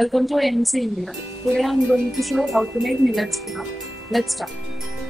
Welcome to AMC India. Today I'm going to show how to make millets pulao. Let's start.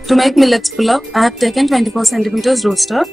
To make millets pulao, I have taken 24 centimeters roaster.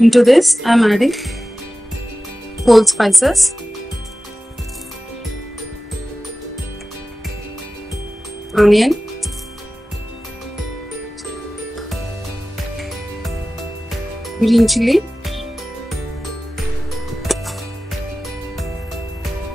Into this, I am adding whole spices, onion, green chili,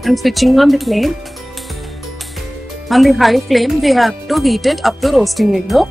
and switching on the flame. On the high flame, we have to heat it up to roasting window.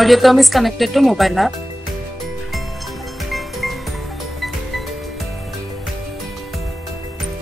Audiotherm is connected to mobile app.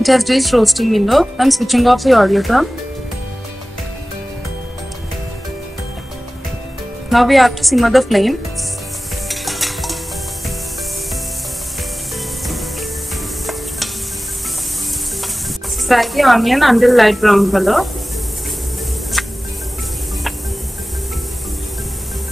It has reached roasting window. I'm switching off the Audiotherm. Now we have to simmer the flame. Fry the onion until light brown color.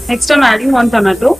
Next I'm adding one tomato.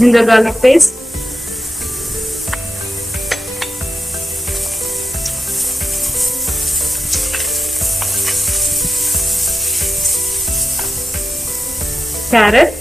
Ginger garlic paste. Carrot.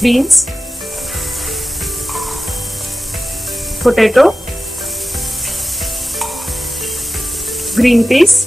Beans. potato, green peas,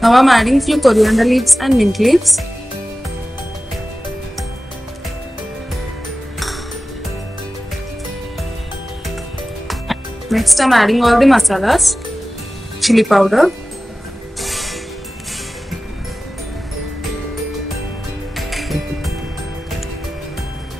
Now I'm adding few coriander leaves and mint leaves. Next I'm adding all the masalas, chili powder,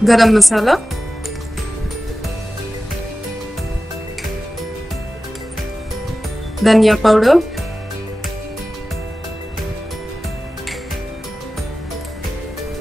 garam masala dhania powder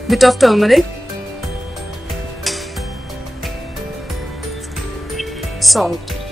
bit of turmeric salt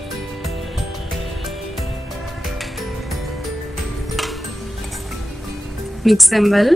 mix them well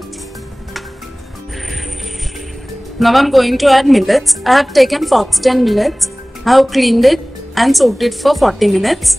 now I'm going to add millets. I have taken foxtail millets. I have cleaned it and soaked it for 40 minutes.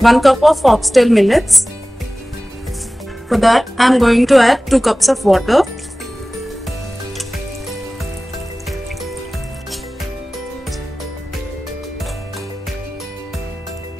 1 cup of foxtail millets. For that I am going to add 2 cups of water.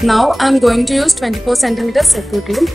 Now I am going to use 24 centimeters separately.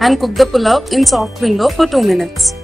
and cook the pulao in soft window for 2 minutes.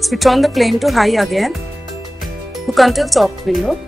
Switch on the flame to high again. Cook until soft window.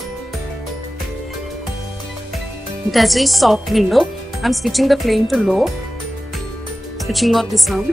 It has reached soft window. I'm switching the flame to low. Switching off the sound.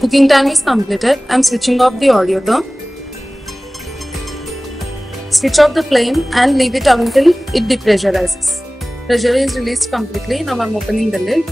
Cooking time is completed. I'm switching off the Audiotherm. Switch off the flame and leave it until it depressurizes. Pressure is released completely. Now I'm opening the lid.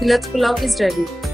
Millet pulao is ready.